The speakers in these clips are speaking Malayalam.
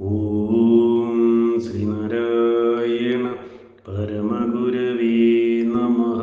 ഓം ശ്രീനാരായണ പരമഗുരവേ നമ.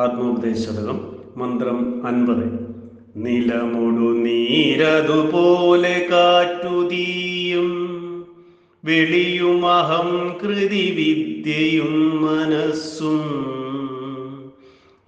ആത്മോപദേശതകം മന്ത്രം അൻപത്. നിലമൊടു നീരതുപോലെ കാറ്റുതീയും വെളിയുമഹം കൃതി വിദ്യയും മനസ്സും.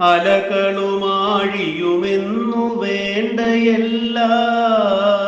അലകളുമാഴിയുമെന്നു വേണ്ടയെല്ലാം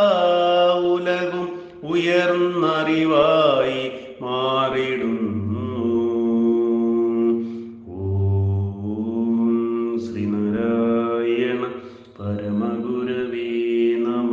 ഉയർന്നറിവായി മാറിടുന്നു. ഓം ശ്രീനാരായണ പരമഗുരവേ നമ.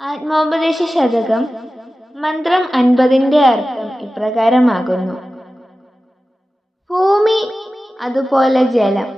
ആത്മോപദേശ ശതകം മന്ത്രം അൻപതിന്റെ അർത്ഥം ഇപ്രകാരമാകുന്നു. ഭൂമി അതുപോലെ ജലം.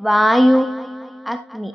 വായു അഗ്നി.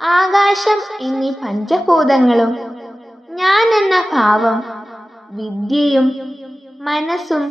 ആകാശം എന്നീ പഞ്ചഭൂതങ്ങളും ഞാൻ എന്ന ഭാവം വിദ്യയും മനസ്സും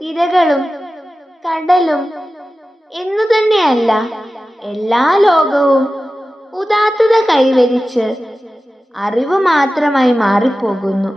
തിരകളും കടലും എന്നു തന്നെയല്ല എല്ലാ ലോകവും ഉദാത്തത കൈവരിച്ച് അറിവ് മാത്രമായി മാറിപ്പോകുന്നു.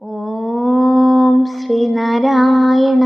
ഓം ശ്രീനാരായണ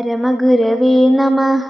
परमगुरवे नमः।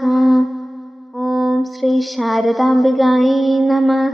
ॐ श्री शारदाम्बिगाय नमः।